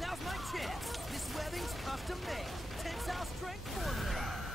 Now's my chance. This webbing's custom made. Tensile strength formula.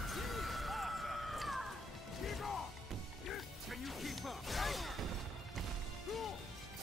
Can you keep up?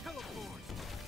Teleport.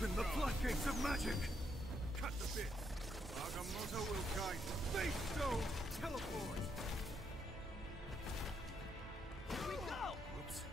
Open the floodgates of magic. Cut the bit. Agamotto will guide. Face stone. Teleport. Here we go. Oops.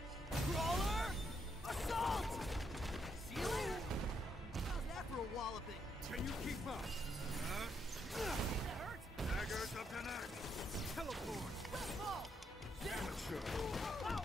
Crawler. Assault. See you later. How's that for a walloping? Can you keep up? Huh? That hurt. Daggers of Denak. Teleport. Red ball. Amateur.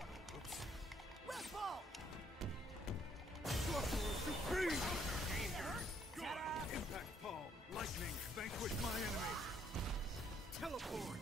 Teleport.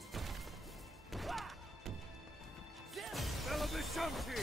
Zip. Bella Vishanti.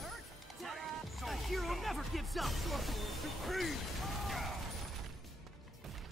Hurt. Ta-da. A hero never gives up. Sorcerer Supreme.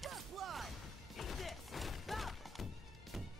Just fly. Eat this.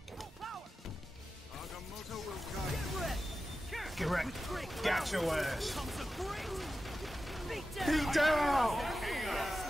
Full power. Agamotto will guide. Get ready. Get ready. Got your ass. Comes a beat down. Beat down!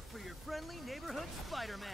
Day's for your friendly neighborhood Spider-Man.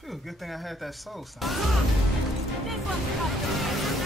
Phew, good thing I had that soul sign.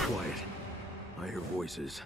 Quiet. I hear voices.